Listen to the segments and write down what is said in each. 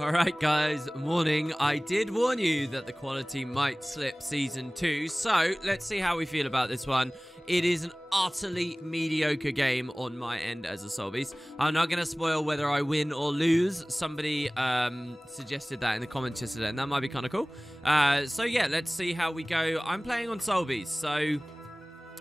Alright guys, morning. I did warn you that the quality might slip season 2, so let's see how we feel about this one. It is an utterly mediocre game on my end as a Soul Beast. I'm not going to spoil whether I win or lose. Somebody um, suggested that in the comments yesterday, and that might be kind of cool. Uh, so yeah, let's see how we go. I'm playing on Soul Beast, so...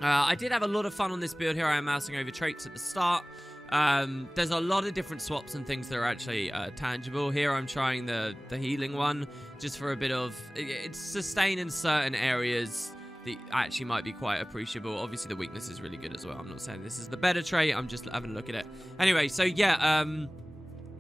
Uh, I did have a lot of fun on this build here. I am mousing over traits at the start. Um, there's a lot of different swaps and things that are actually uh, tangible. Here I'm trying the, the healing one just for a bit of... It's sustain in certain areas that actually might be quite appreciable. Obviously the weakness is really good as well. I'm not saying this is the better trait. I'm just having a look at it. Anyway, so yeah, um,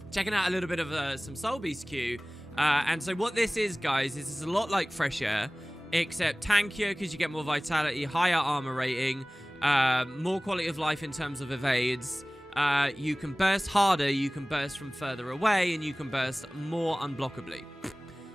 checking out a little bit of uh, some Soul Beast Q. Uh, and so what this is, guys, is it's a lot like Fresh Air, except tankier because you get more vitality, higher armor rating, uh, more quality of life in terms of evades, uh, you can burst harder, you can burst from further away, and you can burst more unblockably.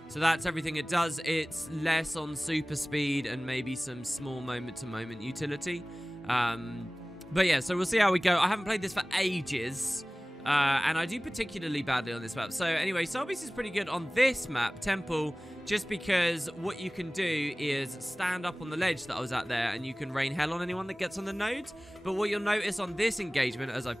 So that's everything it does. It's less on super speed and maybe some small moment-to-moment -moment utility. Um, but yeah, so we'll see how we go. I haven't played this for ages. Uh, and I do particularly badly on this map. So anyway, Soul Beast is pretty good on this map, Temple, just because what you can do is stand up on the ledge that I was at there and you can rain hell on anyone that gets on the node. But what you'll notice on this engagement, as I've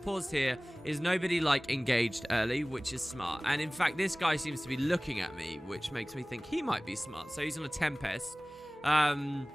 paused here, is nobody like engaged early, which is smart. And in fact, this guy seems to be looking at me, which makes me think he might be smart. So he's on a Tempest. Um,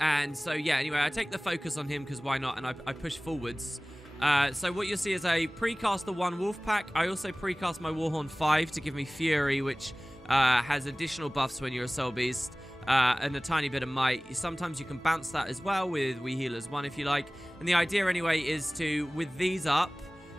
and so, yeah, anyway, I take the focus on him because why not? And I, I push forwards. Uh, so what you'll see is a precast the one wolf pack. I also precast my Warhorn 5 to give me Fury, which uh, has additional buffs when you're a Soul Beast. Uh, and a tiny bit of might. Sometimes you can bounce that as well with We Healers 1 if you like. And the idea anyway is to, with these up,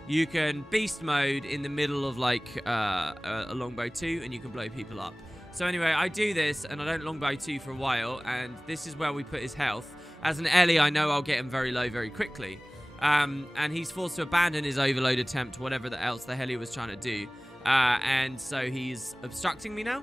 you can beast mode in the middle of like uh, a longbow 2 and you can blow people up. So anyway, I do this and I don't longbow 2 for a while and this is where we put his health. As an Ellie, I know I'll get him very low very quickly. Um, and he's forced to abandon his overload attempt, whatever the else the hell he was trying to do. Uh, and so he's obstructing me now.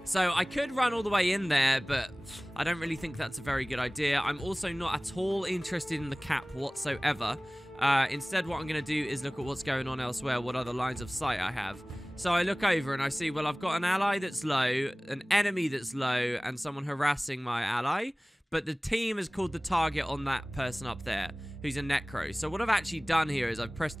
So I could run all the way in there, but I don't really think that's a very good idea. I'm also not at all interested in the cap whatsoever. Uh, instead, what I'm going to do is look at what's going on elsewhere, what other lines of sight I have. So I look over and I see, well, I've got an ally that's low, an enemy that's low, and someone harassing my ally. But the team has called the target on that person up there who's a Necro. So what I've actually done here is I've pressed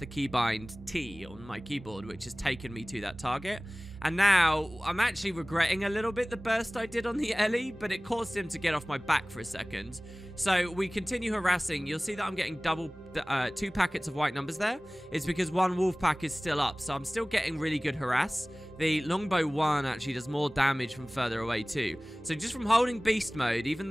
the keybind T on my keyboard, which has taken me to that target. And now I'm actually regretting a little bit the burst I did on the Ellie, but it caused him to get off my back for a second. So we continue harassing. You'll see that I'm getting double, uh, two packets of white numbers there. It's because one wolf pack is still up. So I'm still getting really good harass. The longbow 1 actually does more damage from further away too. So just from holding beast mode, even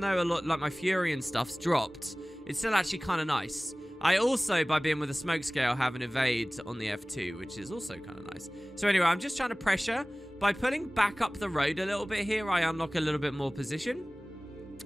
though a lot like my fury and stuff's dropped, it's still actually kind of nice. I also, by being with a smoke scale, have an evade on the F2, which is also kind of nice. So anyway, I'm just trying to pressure. By pulling back up the road a little bit here, I unlock a little bit more position.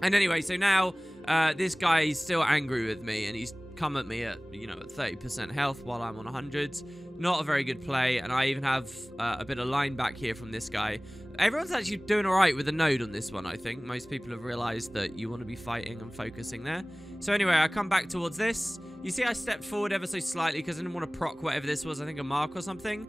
And anyway, so now uh, this guy is still angry with me, and he's come at me at, you know, at 30% health while I'm on 100. Not a very good play, and I even have uh, a bit of line back here from this guy. Everyone's actually doing all right with the node on this one, I think. Most people have realized that you want to be fighting and focusing there. So anyway, I come back towards this. You see I stepped forward ever so slightly because I didn't want to proc whatever this was. I think a mark or something.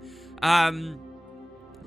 Um,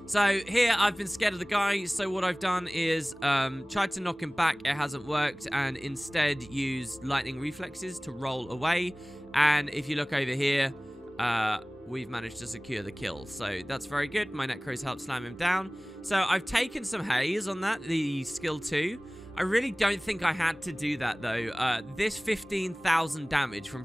so here I've been scared of the guy. So what I've done is um, tried to knock him back. It hasn't worked. And instead used lightning reflexes to roll away. And if you look over here... Uh, we've managed to secure the kill. So that's very good. My Necros helped slam him down. So I've taken some haze on that, the skill 2. I really don't think I had to do that, though. Uh, this 15,000 damage from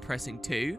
pressing 2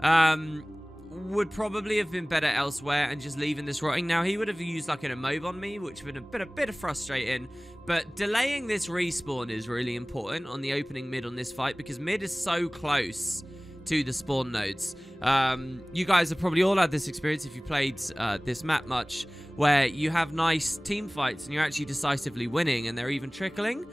um, would probably have been better elsewhere and just leaving this rotting. Now, he would have used like an immob on me, which would have been a bit, a bit of frustrating. But delaying this respawn is really important on the opening mid on this fight because mid is so close to the spawn nodes. Um, you guys have probably all had this experience if you played uh, this map much, where you have nice team fights and you're actually decisively winning and they're even trickling,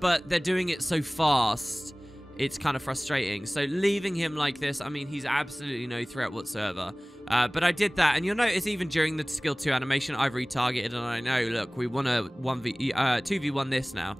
but they're doing it so fast, it's kind of frustrating. So leaving him like this, I mean, he's absolutely no threat whatsoever. Uh, but I did that, and you'll notice even during the skill 2 animation, I've retargeted, and I know, look, we want to 1v, uh, 2v1 this now.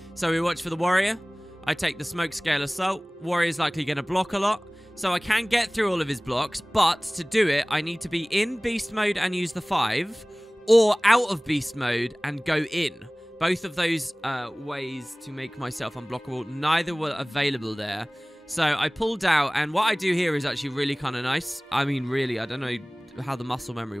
So we watch for the warrior. I take the smoke scale assault. Warrior's likely going to block a lot. So I can get through all of his blocks, but to do it, I need to be in beast mode and use the 5, or out of beast mode and go in. Both of those uh, ways to make myself unblockable, neither were available there. So I pulled out, and what I do here is actually really kind of nice. I mean, really, I don't know how the muscle memory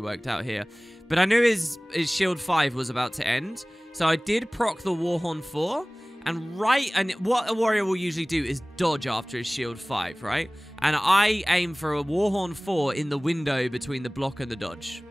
worked out here. But I knew his, his shield 5 was about to end. So I did proc the Warhorn 4. And right, and what a warrior will usually do is dodge after his shield 5, right? And I aim for a Warhorn 4 in the window between the block and the dodge.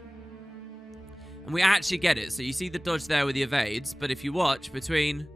And we actually get it. So you see the dodge there with the evades. But if you watch between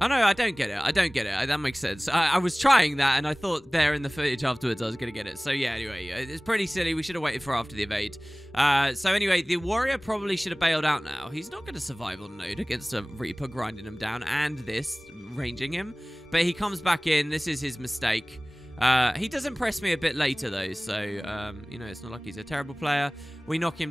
Oh, no, I don't get it. I don't get it. That makes sense. I, I, was trying that, and I thought there in the footage afterwards I was going to get it. So, yeah, anyway, it's pretty silly. We should have waited for after the evade. Uh, so, anyway, the warrior probably should have bailed out now. He's not going to survive on node against a Reaper grinding him down and this, ranging him. But he comes back in. This is his mistake. Uh, he does impress me a bit later, though, so, um, you know, it's not like he's a terrible player. We knock him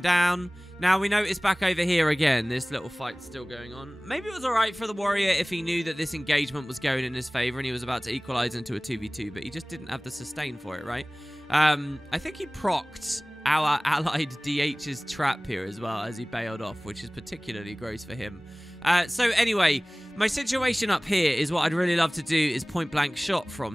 down. Now, we notice back over here again, this little fight's still going on. Maybe it was alright for the Warrior if he knew that this engagement was going in his favor and he was about to equalize into a 2v2, but he just didn't have the sustain for it, right? Um, I think he procced our allied DH's trap here as well as he bailed off, which is particularly gross for him. Uh, so anyway, my situation up here is what I'd really love to do is point blank shot from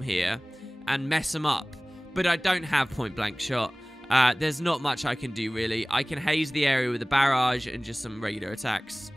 here and mess them up. But I don't have point blank shot. Uh, there's not much I can do, really. I can haze the area with a barrage and just some regular attacks.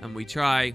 And we try.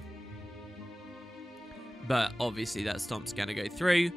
But obviously that stomp's going to go through.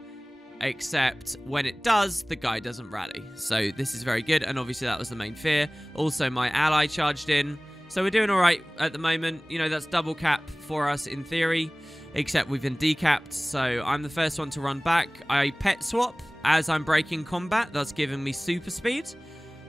Except when it does, the guy doesn't rally. So this is very good. And obviously that was the main fear. Also, my ally charged in. So we're doing all right at the moment. You know, that's double cap for us in theory except we've been decapped, so I'm the first one to run back. I pet swap as I'm breaking combat, that's giving me super speed.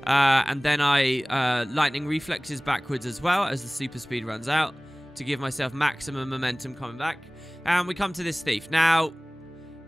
Uh, and then I uh, lightning reflexes backwards as well as the super speed runs out to give myself maximum momentum coming back. And we come to this thief. Now,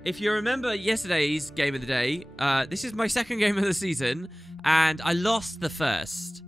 if you remember yesterday's game of the day, uh, this is my second game of the season, and I lost the first.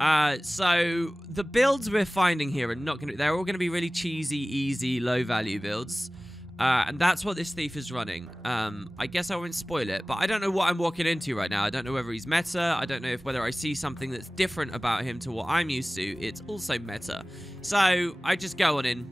Uh, so the builds we're finding here are not going to, they're all going to be really cheesy, easy, low value builds. Uh, and that's what this thief is running. Um, I guess I won't spoil it, but I don't know what I'm walking into right now. I don't know whether he's meta. I don't know if whether I see something that's different about him to what I'm used to. It's also meta. So I just go on in.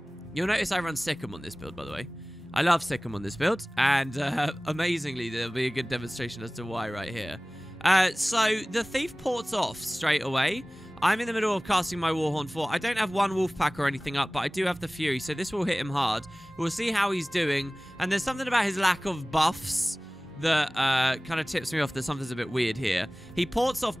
You'll notice I run Sic 'Em on this build, by the way. I love Sic 'Em on this build, and uh, amazingly, there'll be a good demonstration as to why right here. Uh, so the thief ports off straight away. I'm in the middle of casting my Warhorn 4. I don't have one wolf pack or anything up, but I do have the Fury, so this will hit him hard. We'll see how he's doing. And there's something about his lack of buffs that uh, kind of tips me off that something's a bit weird here. He ports off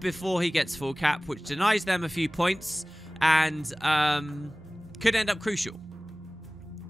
before he gets full cap, which denies them a few points and um, could end up crucial.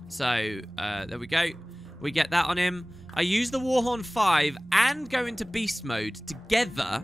So, uh, there we go. We get that on him. I use the Warhorn 5 and go into Beast Mode together.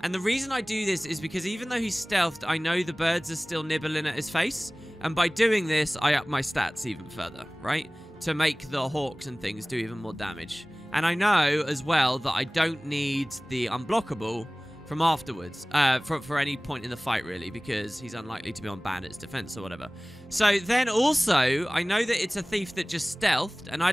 And the reason I do this is because even though he's stealthed, I know the birds are still nibbling at his face. And by doing this, I up my stats even further, right? To make the hawks and things do even more damage. And I know as well that I don't need the unblockable from afterwards, uh, for, for any point in the fight, really, because he's unlikely to be on bandit's defense or whatever. So then also, I know that it's a thief that just stealthed, and I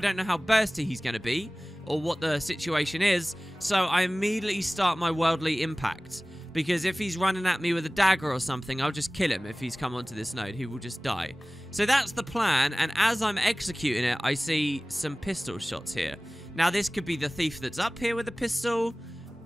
don't know how bursty he's going to be, or what the situation is, so I immediately start my worldly impact. Because if he's running at me with a dagger or something, I'll just kill him if he's come onto this node. He will just die. So that's the plan, and as I'm executing it, I see some pistol shots here. Now, this could be the thief that's up here with a pistol,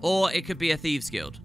or it could be a Thieves Guild.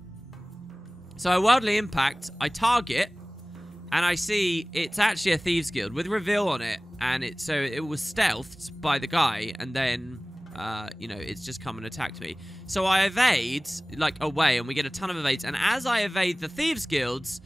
So I wildly impact, I target, and I see it's actually a Thieves Guild with reveal on it, and it so it was stealthed by the guy, and then, uh, you know, it's just come and attacked me. So I evade, like, away, and we get a ton of evades, and as I evade the Thieves Guilds,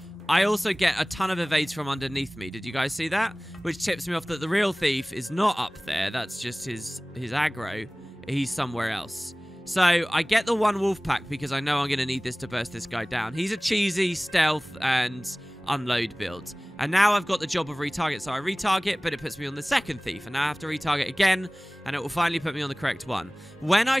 I also get a ton of evades from underneath me. Did you guys see that? Which tips me off that the real thief is not up there. That's just his, his aggro. He's somewhere else. So I get the one wolf pack because I know I'm going to need this to burst this guy down. He's a cheesy stealth and unload build. And now I've got the job of retarget. So I retarget, but it puts me on the second thief. And now I have to retarget again, and it will finally put me on the correct one. When I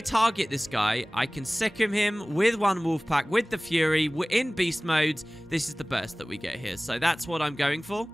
target this guy, I can Sic 'Em him with one wolf pack, with the Fury, in beast mode. This is the burst that we get here. So that's what I'm going for.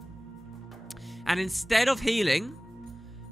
And instead of healing,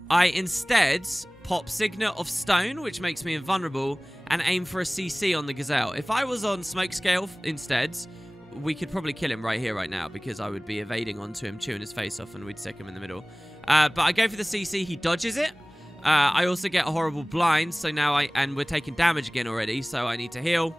I instead pop Signet of Stone, which makes me invulnerable, and aim for a CC on the Gazelle. If I was on Smoke Scale instead, we could probably kill him right here, right now, because I would be evading onto him, chewing his face off, and we'd stick him in the middle. Uh, but I go for the CC, he dodges it. Uh, I also get a horrible blind, so now I... And we're taking damage again already, so I need to heal.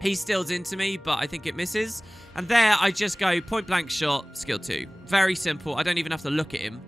He steals into me, but I think it misses. And there, I just go point blank shot, skill 2. Very simple. I don't even have to look at him.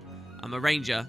I'm a ranger.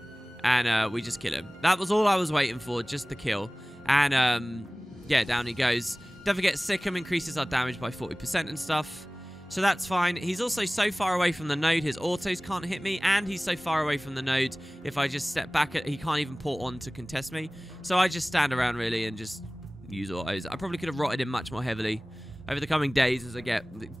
And uh, we just kill him. That was all I was waiting for, just the kill. And um, yeah, down he goes. Don't forget, Sic 'Em increases our damage by 40% and stuff. So that's fine. He's also so far away from the node, his autos can't hit me, and he's so far away from the node, if I just step back, at he can't even port on to contest me. So I just stand around, really, and just use autos. I probably could have rotted him much more heavily. Over the coming days, as I get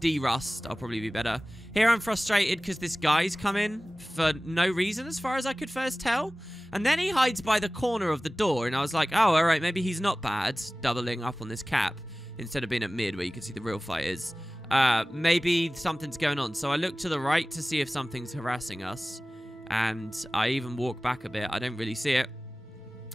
de-rust, I'll probably be better. Here I'm frustrated because this guy's come in for no reason, as far as I could first tell. And then he hides by the corner of the door, and I was like, oh, alright, maybe he's not bad, doubling up on this cap instead of being at mid where you can see the real fight is. Uh, maybe something's going on. So I look to the right to see if something's harassing us. And I even walk back a bit. I don't really see it.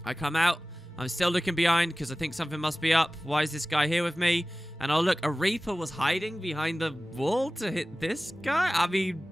I come out. I'm still looking behind because I think something must be up. Why is this guy here with me? And I'll look. A Reaper was hiding behind the wall to hit this guy? I mean,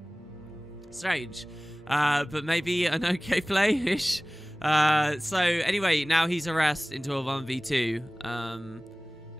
strange. Uh, but maybe an okay play-ish. Uh, so anyway, now he's harassed into a 1v2. Um,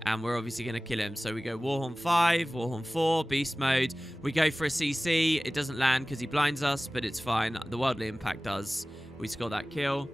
and we're obviously going to kill him. So we go Warhorn 5, Warhorn 4, Beast Mode. We go for a CC. It doesn't land because he blinds us, but it's fine. The Worldly Impact does. We score that kill.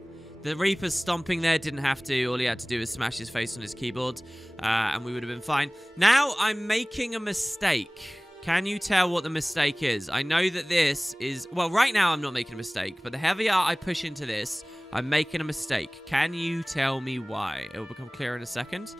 The Reaper's stomping there, didn't have to. All he had to do was smash his face on his keyboard, uh, and we would have been fine. Now I'm making a mistake. Can you tell what the mistake is? I know that this is... Well, right now I'm not making a mistake, but the heavier I push into this, I'm making a mistake. Can you tell me why? It will become clear in a second.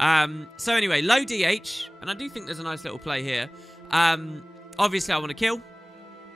Um, so anyway, low DH, and I do think there's a nice little play here. Um, obviously, I want to kill,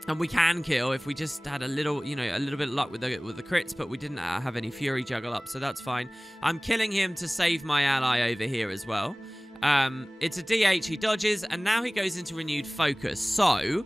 and we can kill if we just had a little, you know, a little bit of luck with the with the crits, but we didn't uh, have any Fury juggle up, so that's fine. I'm killing him to save my ally over here as well. Um, it's a DH, he dodges, and now he goes into renewed focus. So,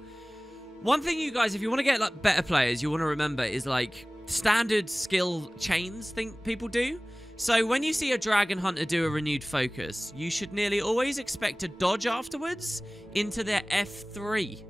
one thing you guys, if you want to get like better players, you want to remember is like standard skill chains think people do. So when you see a Dragon Hunter do a renewed focus, you should nearly always expect to dodge afterwards into their F3.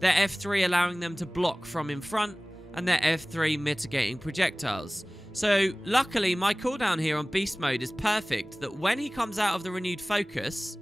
Their F3 allowing them to block from in front, and their F3 mitigating projectiles. So luckily my cooldown here on Beast Mode is perfect, that when he comes out of the renewed focus,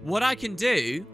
what I can do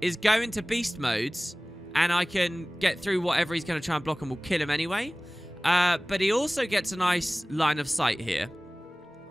is go into Beast Modes, and I can get through whatever he's going to try and block and we'll kill him anyway. Uh, but he also gets a nice line of sight here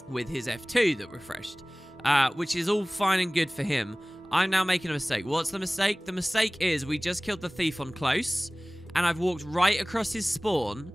with his F2 that refreshed, uh, which is all fine and good for him. I'm now making a mistake. What's the mistake? The mistake is we just killed the thief on close, and I've walked right across his spawn,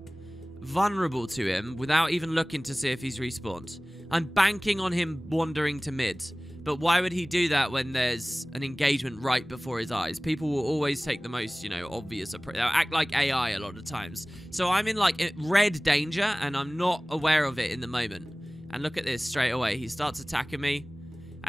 vulnerable to him, without even looking to see if he's respawned. I'm banking on him wandering to mid. But why would he do that when there's an engagement right before his eyes? People will always take the most, you know, obvious approach. They'll act like AI a lot of times. So I'm in, like, red danger, and I'm not aware of it in the moment. And look at this straight away. He starts attacking me.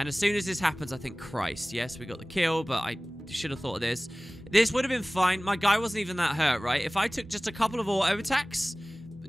And as soon as this happens, I think, Christ, yes, we got the kill, but I should have thought of this. This would have been fine. My guy wasn't even that hurt, right? If I took just a couple of auto attacks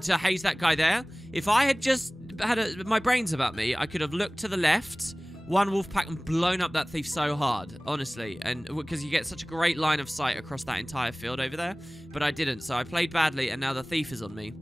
to haze that guy there, if I had just had a, my brains about me, I could have looked to the left, one wolf pack and blown up that thief so hard, honestly. And because you get such a great line of sight across that entire field over there. But I didn't, so I played badly, and now the thief is on me.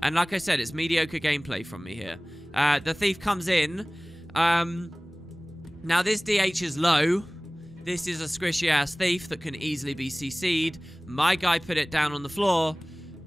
And like I said, it's mediocre gameplay from me here. Uh, the thief comes in. Um, now, this DH is low. This is a squishy-ass thief that can easily be CC'd. My guy put it down on the floor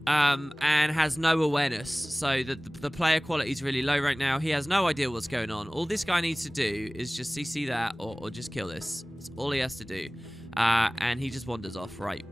um, and has no awareness. So the, the, player quality is really low right now. He has no idea what's going on. All this guy needs to do is just CC that or, or just kill this. That's all he has to do. Uh, and he just wanders off right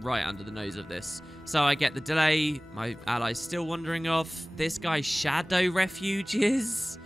right under the nose of this. So I get the delay. My ally's still wandering off. This guy shadow refuges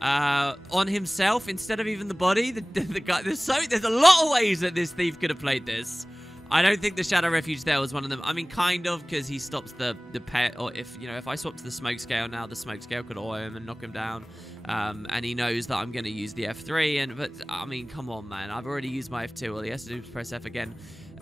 uh, on himself instead of even the body. The, the, the, guy. There's so there's a lot of ways that this thief could have played this. I don't think the shadow refuge there was one of them. I mean, kind of because he stops the the pet. Or if you know, if I swap to the smoke scale now, the smoke scale could oil him and knock him down. Um, and he knows that I'm going to use the F3. And but I mean, come on, man. I've already used my F2. All he has to do is press F again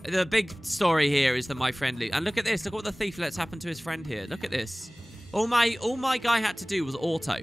the big story here is that my friend And look at this. Look what the thief lets happen to his friend here. Look at this. All my all my guy had to do was auto,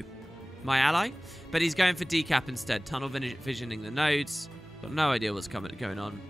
my ally, but he's going for decap instead. Tunnel visioning the nodes. Got no idea what's coming going on.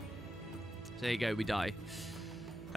So there you go, we die.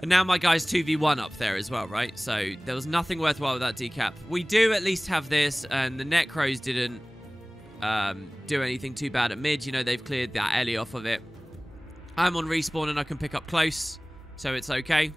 And now my guy's 2v1 up there as well, right? So there was nothing worthwhile with that decap. We do at least have this, and the Necros didn't um, do anything too bad at mid. You know, they've cleared that Ellie off of it. I'm on respawn and I can pick up close, so it's okay.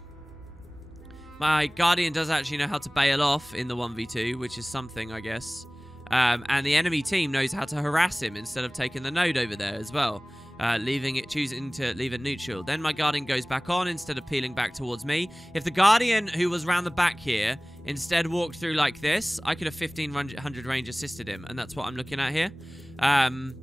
My Guardian does actually know how to bail off in the 1v2, which is something, I guess. Um, and the enemy team knows how to harass him instead of taking the node over there as well. Uh, leaving it, choosing to leave it neutral. Then my Guardian goes back on instead of peeling back towards me. If the Guardian, who was round the back here, instead walked through like this, I could have 1500 range assisted him. And that's what I'm looking at here. Um,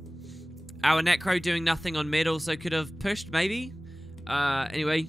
our Necro doing nothing on mid also could have pushed, maybe. Uh, anyway,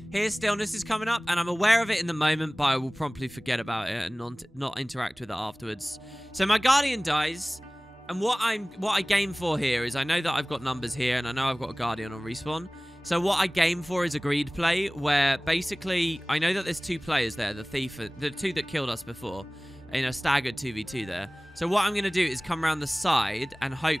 here, stillness is coming up, and I'm aware of it in the moment, but I will promptly forget about it and not, not interact with it afterwards. So my Guardian dies, and what I'm what I game for here is I know that I've got numbers here, and I know I've got a Guardian on respawn. So what I game for is a greed play, where basically I know that there's two players there, the thief, the two that killed us before, in a staggered 2v2 there. So what I'm going to do is come around the side and hope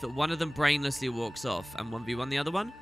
that one of them brainlessly walks off and 1v1 the other one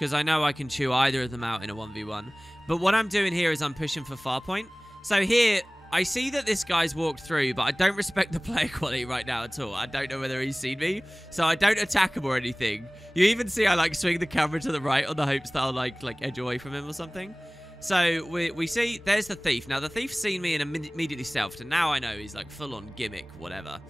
because I know I can chew either of them out in a 1v1. But what I'm doing here is I'm pushing for far point. So here, I see that this guy's walked through, but I don't respect the player quality right now at all. I don't know whether he's seen me, so I don't attack him or anything. You even see I like swing the camera to the right on the hopes that I'll like like edge away from him or something. So we, we see, there's the thief. Now the thief's seen me and immediately stealthed, and now I know he's like full on gimmick, whatever.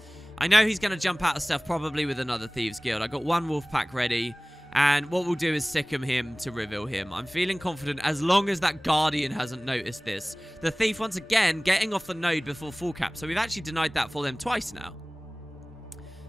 I know he's going to jump out of stuff probably with another Thieves Guild. I got one wolf pack ready. And what we'll do is sicken him to reveal him. I'm feeling confident as long as that Guardian hasn't noticed this. The Thief, once again, getting off the node before full cap. So we've actually denied that for them twice now.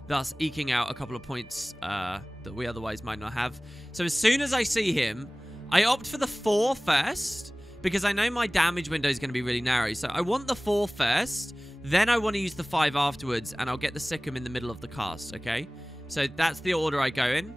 Thus, eking out a couple of points uh, that we otherwise might not have. So as soon as I see him, I opt for the 4 first. Because I know my damage window is going to be really narrow. So I want the 4 first. Then I want to use the 5 afterwards. And I'll get the Sic 'Em in the middle of the cast, okay? So that's the order I go in.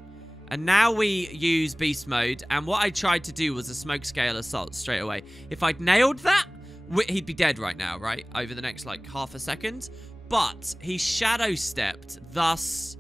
And now we use beast mode. And what I tried to do was a smoke scale assault straight away. If I'd nailed that, he'd be dead right now, right? Over the next, like, half a second. But he shadow stepped, thus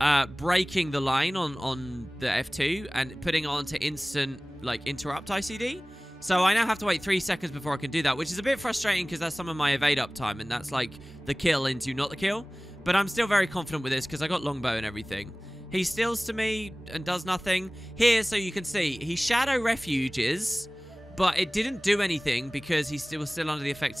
uh, breaking the line on, on the F2 and putting it onto instant, like, interrupt ICD. So I now have to wait three seconds before I can do that, which is a bit frustrating because that's some of my evade up time, and that's like the kill into not the kill. But I'm still very confident with this because I got longbow and everything. He steals to me and does nothing. Here, so you can see, he shadow refuges, but it didn't do anything because he still was still under the effects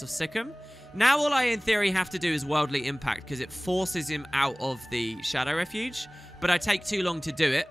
of Sic 'Em. Now all I, in theory, have to do is Worldly Impact because it forces him out of the Shadow Refuge, but I take too long to do it.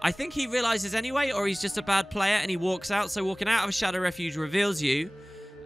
I think he realizes anyway, or he's just a bad player and he walks out. So walking out of a Shadow Refuge reveals you.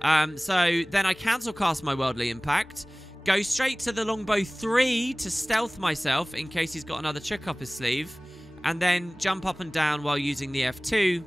Um, so then I cancel cast my Worldly Impact. Go straight to the longbow 3 to stealth myself in case he's got another trick up his sleeve. And then jump up and down while using the F2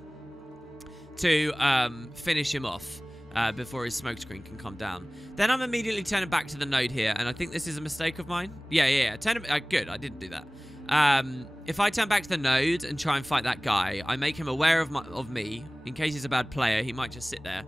to um, finish him off uh, before his smoke screen can come down. Then I'm immediately turning back to the node here. And I think this is a mistake of mine. Yeah, yeah, yeah. Turn him, uh, good, I didn't do that. Um, if I turn back to the node and try and fight that guy, I make him aware of, my, of me. In case he's a bad player, he might just sit there.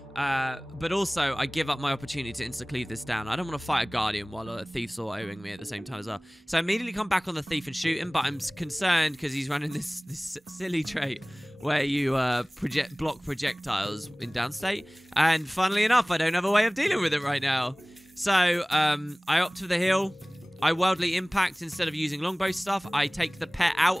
Uh, but also, I give up my opportunity to insta-cleave this down. I don't want to fight a Guardian while a Thief's all owing me at the same time as well. So I immediately come back on the Thief and shoot him, but I'm concerned because he's running this, this silly trait where you uh, project block projectiles in downstate. And funnily enough, I don't have a way of dealing with it right now. So um, I opt for the heal. I wildly impact instead of using longbow stuff. I take the pet out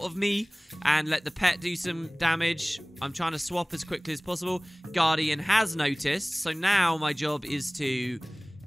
of me and let the pet do some damage. I'm trying to swap as quickly as possible. Guardian has noticed, so now my job is to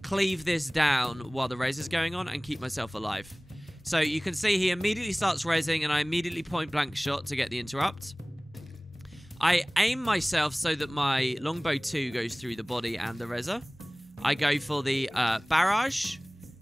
cleave this down while the res is going on and keep myself alive. So you can see he immediately starts resing and I immediately point blank shot to get the interrupt. I aim myself so that my longbow 2 goes through the body and the reser. I go for the uh, barrage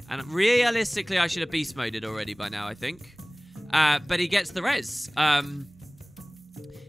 and realistically, I should have beast moded already by now, I think. Uh, but he gets the res. Um,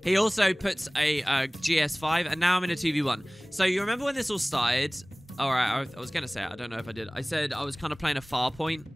he also puts a uh, GS5, and now I'm in a 2v1. So you remember when this all started? All right, I, was going to say it. I don't know if I did. I said I was kind of playing a far point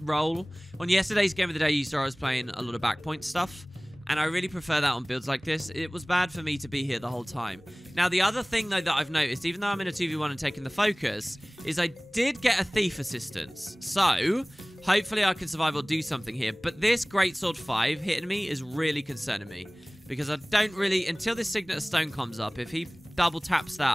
role. On yesterday's Game of the Day, you saw I was playing a lot of backpoint stuff. And I really prefer that on builds like this. It was bad for me to be here the whole time. Now, the other thing, though, that I've noticed, even though I'm in a 2v1 and taking the focus, is I did get a thief assistance. So, hopefully I can survive or do something here. But this Greatsword 5 hitting me is really concerning me. Because I don't really... Until this Signet of Stone comes up, if he double taps that,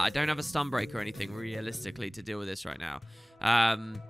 I don't have a stun break or anything, realistically, to deal with this right now. Um...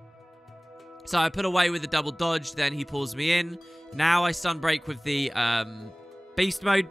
So I put away with the double dodge, then he pulls me in. Now I stun break with the um, beast mode.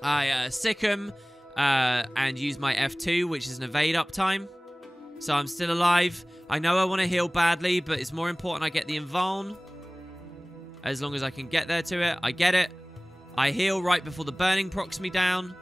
I uh, sick him uh, and use my F2, which is an evade up time. So I'm still alive. I know I want to heal badly, but it's more important I get the invuln. As long as I can get there to it. I get it. I heal right before the burning procs me down.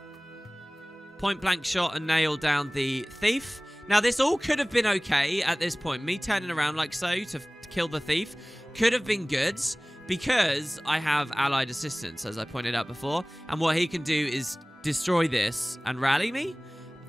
Point blank shot and nail down the thief. Now, this all could have been okay at this point. Me turning around like so to kill the thief could have been good because I have allied assistance, as I pointed out before. And what he can do is destroy this and rally me.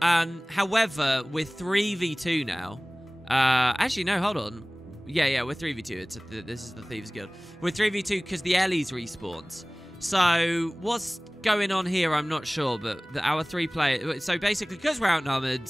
Um, however, with 3v2 now... Uh, actually, no, hold on. Yeah, yeah, we're 3v2. It's a, this is the Thieves Guild. We're 3v2 because the Ellie's respawned. So, what's going on here, I'm not sure. But the, our three players... So, basically, because we're outnumbered,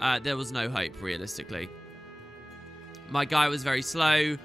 uh, there was no hope, realistically. My guy was very slow.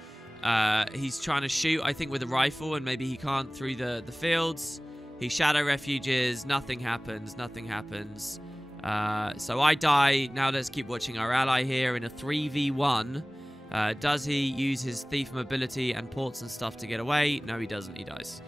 Uh, he's trying to shoot, I think, with a rifle, and maybe he can't through the, the fields. He shadow refuges. Nothing happens. Nothing happens. Uh, so I die. Now let's keep watching our ally here in a 3v1. Uh, does he use his thief mobility and ports and stuff to get away? No, he doesn't. He dies.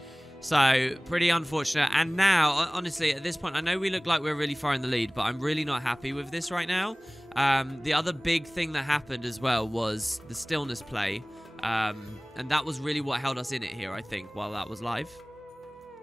So, pretty unfortunate. And now, honestly, at this point, I know we look like we're really far in the lead, but I'm really not happy with this right now. Um, the other big thing that happened as well was the stillness play. Um, and that was really what held us in it here, I think, while that was live.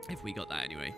If we got that anyway.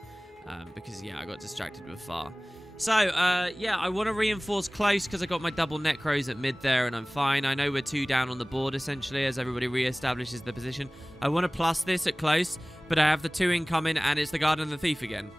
Um, because, yeah, I got distracted with far. So, uh, yeah, I want to reinforce close because I got my double necros at mid there and I'm fine. I know we're two down on the board, essentially, as everybody re-establishes the position. I want to plus this at close, but I have the two incoming and it's the Guardian of the Thief again.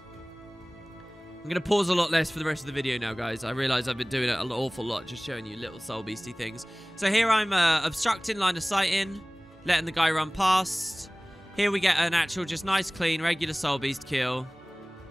I'm going to pause a lot less for the rest of the video now, guys. I realize I've been doing it an awful lot, just showing you little soul beasty things. So here I'm uh, obstructing line of sight in, letting the guy run past. Here we get an actual, just nice, clean, regular soul beast kill.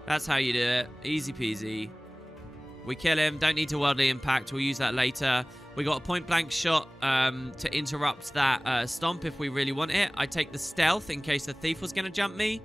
That's how you do it. Easy peasy. We kill him. Don't need to worldly impact. We'll use that later. We got a point blank shot um, to interrupt that uh, stomp if we really want it. I take the stealth in case the thief was going to jump me.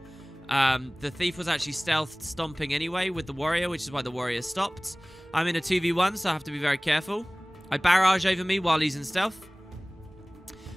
Um, the thief was actually stealth stomping anyway with the warrior, which is why the warrior stopped. I'm in a 2v1, so I have to be very careful. I barrage over me while he's in stealth.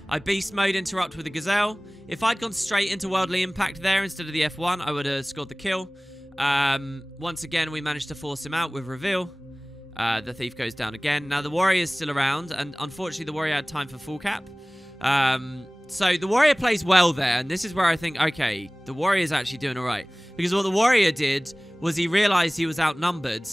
I beast mode interrupt with the gazelle. If I'd gone straight into worldly impact there instead of the F1, I would have scored the kill. Um, once again, we managed to force him out with reveal. Uh, the thief goes down again. Now, the warrior is still around, and unfortunately, the warrior had time for full cap. Um, so the warrior plays well there, and this is where I think, okay, the warrior is actually doing all right. Because what the warrior did was he realized he was outnumbered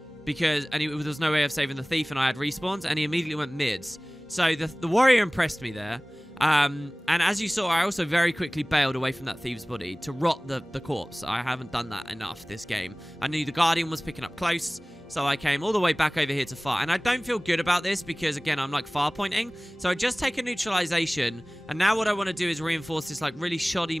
because, and he, there was no way of saving the thief, and I had respawns, and he immediately went mids. So the, the warrior impressed me there. Um, and as you saw, I also very quickly bailed away from that thief's body to rot the, the corpse. I haven't done that enough this game. I knew the Guardian was picking up close, so I came all the way back over here to far. And I don't feel good about this because, again, I'm like far pointing. So I just take a neutralization. And now what I want to do is reinforce this like really shoddy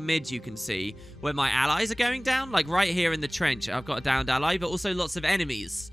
mid you can see where my allies are going down. Like right here in the trench, I've got a downed ally, but also lots of enemies.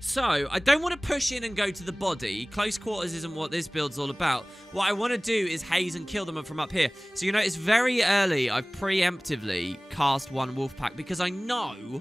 So, I don't want to push in and go to the body. Close quarters isn't what this build's all about. What I want to do is haze and kill them from up here. So, you know, it's very early. I've preemptively cast one wolf pack because I know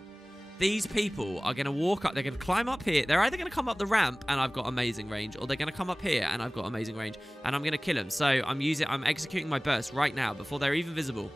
these people are going to walk up. They're going to climb up here. They're either going to come up the ramp and I've got amazing range, or they're going to come up here and I've got amazing range, and I'm going to kill them. So I'm using, I'm executing my burst right now before they're even visible.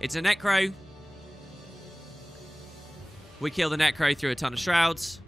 It's a Necro. We kill the Necro through a ton of Shrouds.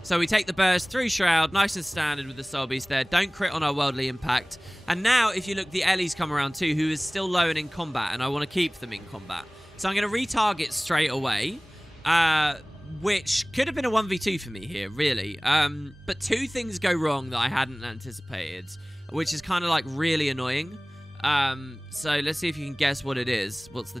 So we take the burst through Shroud, nice and standard with the Soul Beast there. Don't crit on our Worldly Impact. And now, if you look, the Ellie's come around too, who is still low and in combat, and I want to keep them in combat. So I'm going to retarget straight away, uh, which could have been a 1v2 for me here, really. Um, but two things go wrong that I hadn't anticipated, which is kind of like really annoying. Um, so let's see if you can guess what it is. What's the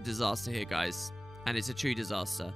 disaster here, guys? And it's a true disaster.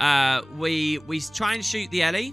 Uh, we, we try and shoot the Ellie.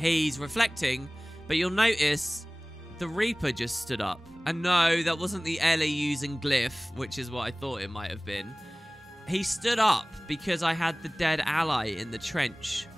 He's reflecting, but you'll notice the Reaper just stood up. And no, that wasn't the Ellie using Glyph, which is what I thought it might have been. he stood up because I had the dead ally in the trench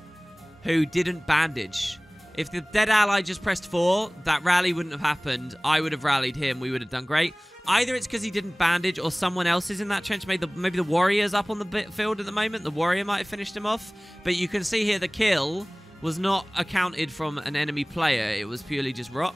who didn't bandage. If the dead ally just pressed 4, that rally wouldn't have happened. I would have rallied him. We would have done great. Either it's because he didn't bandage or someone else is in that trench. Maybe the, maybe the warrior's up on the field at the moment. The warrior might have finished him off. But you can see here the kill was not accounted from an enemy player. It was purely just rot.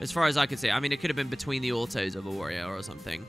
As far as I can see. I mean, it could have been between the autos of a warrior or something.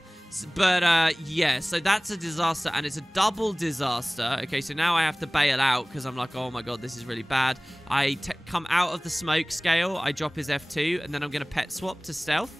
But, uh, yeah, so that's a disaster, and it's a double disaster. Okay, so now I have to bail out because I'm like, oh my god, this is really bad. I come out of the smoke scale, I drop his F2, and then I'm going to pet swap to stealth.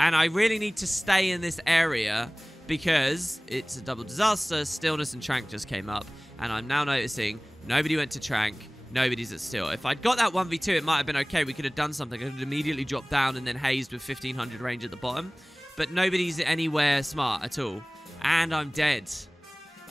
And I really need to stay in this area because it's a double disaster. Stillness and Trank just came up, and I'm now noticing nobody went to Trank. Nobody's at still. If I'd got that 1v2, it might have been okay. We could have done something. I could have immediately dropped down and then hazed with 1500 range at the bottom but nobody's anywhere smart at all. And I'm dead.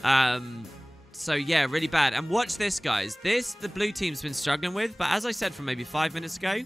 Um, so yeah, really bad. And watch this, guys. This, the blue team's been struggling with, but as I said from maybe five minutes ago,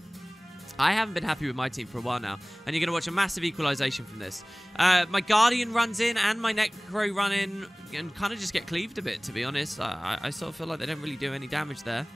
I haven't been happy with my team for a while now. And you're going to watch a massive equalization from this. Uh, my Guardian runs in and my Necro run in and kind of just get cleaved a bit, to be honest. I, I sort of feel like they don't really do any damage there.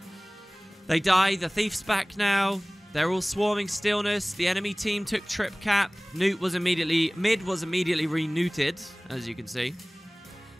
They die. The Thief's back now. They're all swarming stillness. The enemy team took trip cap. Newt was immediately... Mid was immediately renewted, as you can see.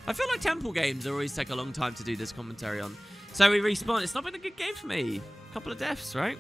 I feel like Temple games always take a long time to do this commentary on. So we respawn. It's not been a good game for me. A couple of deaths, right?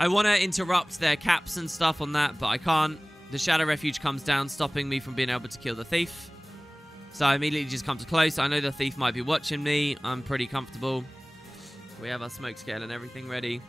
I want to interrupt their caps and stuff on that, but I can't. The Shadow Refuge comes down, stopping me from being able to kill the Thief. So I immediately just come to close. I know the Thief might be watching me. I'm pretty comfortable. We have our smoke scale and everything ready.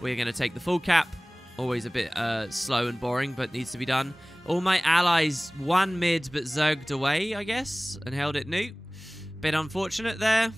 We're going to take the full cap. Always a bit uh, slow and boring, but needs to be done. All my allies won mid, but zerged away, I guess, and held it new. Bit unfortunate there.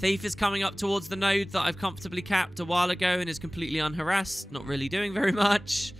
Thief is coming up towards the node that I've comfortably capped a while ago and is completely unharassed. Not really doing very much.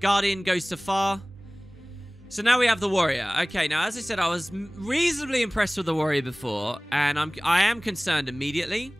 Guardian goes to far. So now we have the warrior. Okay, now as I said, I was reasonably impressed with the warrior before, and I'm I am concerned immediately.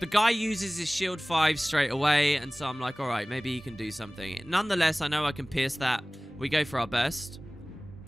The guy uses his shield 5 straight away, and so I'm like, alright, maybe he can do something. Nonetheless, I know I can pierce that. We go for our burst.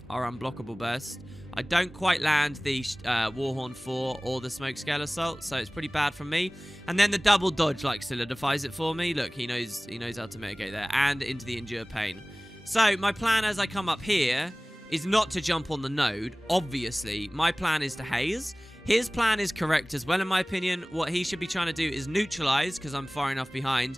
Our unblockable burst. I don't quite land the uh, Warhorn 4 or the Smoke Scale Assault, so it's pretty bad for me. And then the double dodge like solidifies it for me. Look, he knows he knows how to mitigate there. And into the Endure Pain. So my plan as I come up here is not to jump on the node, obviously. My plan is to haze. His plan is correct as well, in my opinion. What he should be trying to do is neutralize, because I'm far enough behind,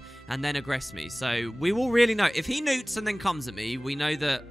and then aggress me. So we will really know. If he newts and then comes at me, we know that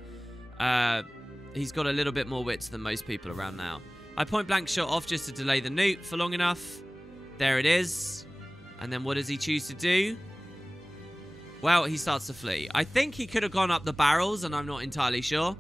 uh, he's got a little bit more wits than most people around now. I point blank shot off just to delay the newt for long enough. There it is. And then what does he choose to do? Well, he starts to flee. I think he could have gone up the barrels, and I'm not entirely sure.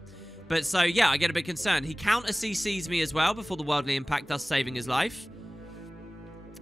But so, yeah, I get a bit concerned. He counter CCs me as well before the Worldly Impact, thus saving his life.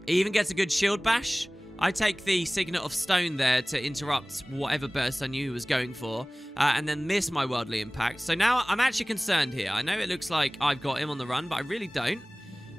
He even gets a good shield bash. I take the Signet of Stone there to interrupt whatever burst I knew he was going for, uh, and then miss my Worldly Impact. So now I'm actually concerned here. I know it looks like I've got him on the run, but I really don't.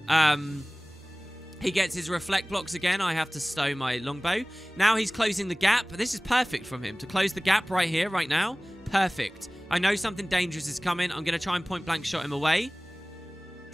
Um, he gets his Reflect blocks again. I have to stow my longbow. Now he's closing the gap. This is perfect from him. To close the gap right here, right now. Perfect. I know something dangerous is coming. I'm going to try and point blank shot him away.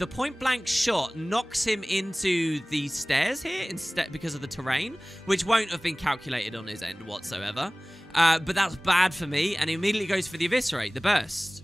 The point blank shot knocks him into the stairs here instead because of the terrain, which won't have been calculated on his end whatsoever. Uh, but that's bad for me, and he immediately goes for the eviscerate, the burst.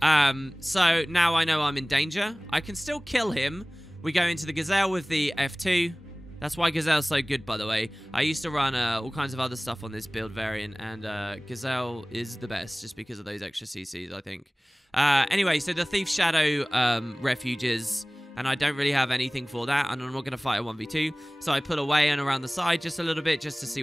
Um, so now I know I'm in danger. I can still kill him. We go into the gazelle with the F2. That's why Gazelle's so good, by the way. I used to run uh, all kinds of other stuff on this build variant, and uh, Gazelle is the best just because of those extra CCs, I think. Uh, anyway, so the Thief Shadow um, refuges, and I don't really have anything for that, and I'm not going to fight a 1v2. So I pull away and around the side just a little bit just to see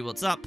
what's up.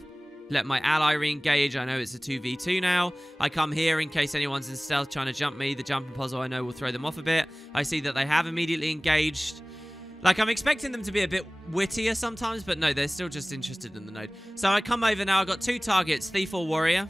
Let my ally re-engage. I know it's a 2v2 now. I come here in case anyone's in stealth trying to jump me. The jumping puzzle I know will throw them off a bit. I see that they have immediately engaged. Like, I'm expecting them to be a bit wittier sometimes, but no, they're still just interested in the node. So I come over now. I've got two targets, Thief or Warrior.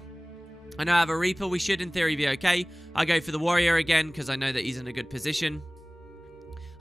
I know I have a Reaper. We should, in theory, be okay. I go for the Warrior again because I know that he's in a good position.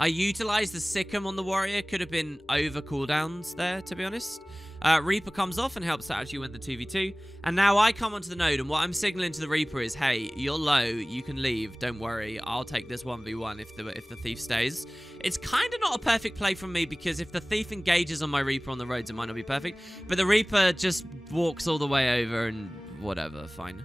I utilized the Sic 'Em on the Warrior. Could have been over cooldowns there, to be honest. Uh, Reaper comes off and helps to actually win the 2v2. And now I come onto the node, and what I'm signaling to the Reaper is, hey, you're low, you can leave, don't worry. I'll take this 1v1 if the, if the Thief stays. It's kind of not a perfect play from me, because if the Thief engages on my Reaper on the roads, it might not be perfect. But the Reaper just walks all the way over, and whatever, fine.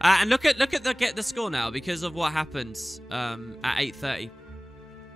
Uh, and look at look at the get the score now because of what happened um, at 8:30.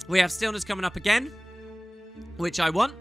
We have stillness coming up again, which I want.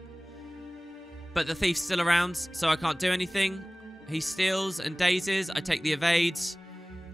But the thief's still around, so I can't do anything. He steals and dazes. I take the evades.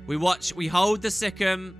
We watch, we hold the Sic 'Em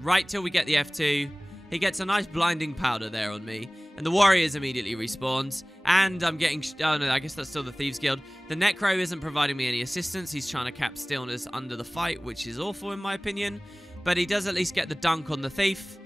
right till we get the F2. He gets a nice blinding powder there on me. And the Warriors immediately respawns. And I'm getting... Oh, no, I guess that's still the Thieves Guild. The Necro isn't providing me any assistance. He's trying to cap stillness under the fight, which is awful in my opinion. But he does at least get the dunk on the Thief.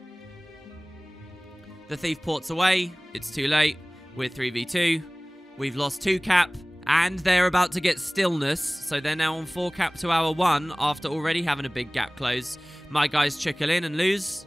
The Thief ports away. It's too late. We're 3v2. We've lost 2 cap. And they're about to get stillness. So they're now on 4 cap to our 1 after already having a big gap close. My guys trickle in and lose.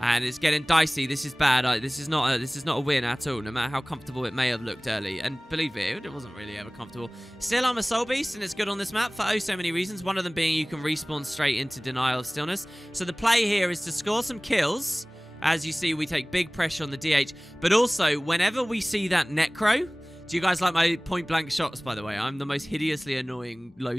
And it's getting dicey. This is bad. This is not a, this is not a win at all, no matter how comfortable it may have looked early. And believe it, it wasn't really ever comfortable. Still, I'm a Soul Beast, and it's good on this map for oh so many reasons. One of them being you can respawn straight into Denial of Stillness. So the play here is to score some kills. As you see, we take big pressure on the DH. But also, whenever we see that Necro, do you guys like my point blank shots, by the way? I'm the most hideously annoying low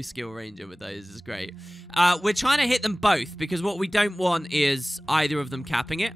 skill ranger with those. It's great. Uh, we're trying to hit them both because what we don't want is either of them capping it.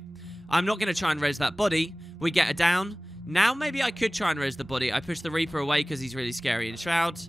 I'm not going to try and res that body. We get a down. Now maybe I could try and res the body. I push the Reaper away because he's really scary in Shroud.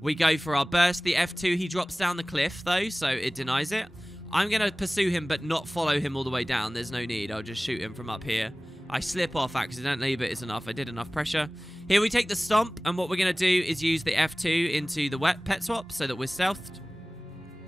We go for our burst. The F2, he drops down the cliff though, so it denies it. I'm going to pursue him but not follow him all the way down. There's no need. I'll just shoot him from up here. I slip off accidentally, but it's enough. I did enough pressure. Here we take the stomp, and what we're going to do is use the F2 into the wet pet swap so that we're stealthed.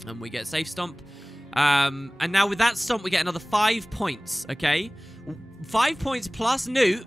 And we get safe stomp. Um, and now with that stomp, we get another five points, okay? Five points plus Newt.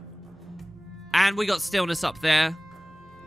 And we got stillness up there.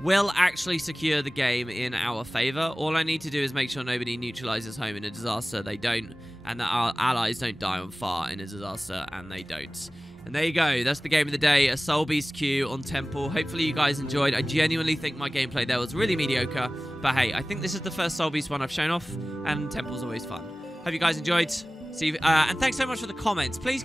Will actually secure the game in our favor. All I need to do is make sure nobody neutralizes home in a disaster. They don't. And that our allies don't die on far in a disaster. And they don't. And there you go. That's the game of the day. A Soul Beast Q on Temple. Hopefully you guys enjoyed. I genuinely think my gameplay there was really mediocre. But hey, I think this is the first Soul Beast one I've shown off. And Temple's always fun. Hope you guys enjoyed. See, uh, and thanks so much for the comments. Please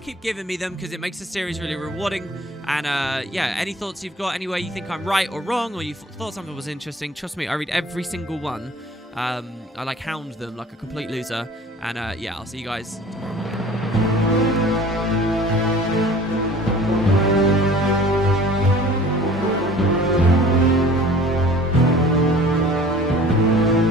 keep giving me them because it makes the series really rewarding. And uh, yeah, any thoughts you've got, anywhere you think I'm right or wrong, or you thought something was interesting, trust me, I read every single one. Um, I like hound them like a complete loser. And uh, yeah, I'll see you guys tomorrow.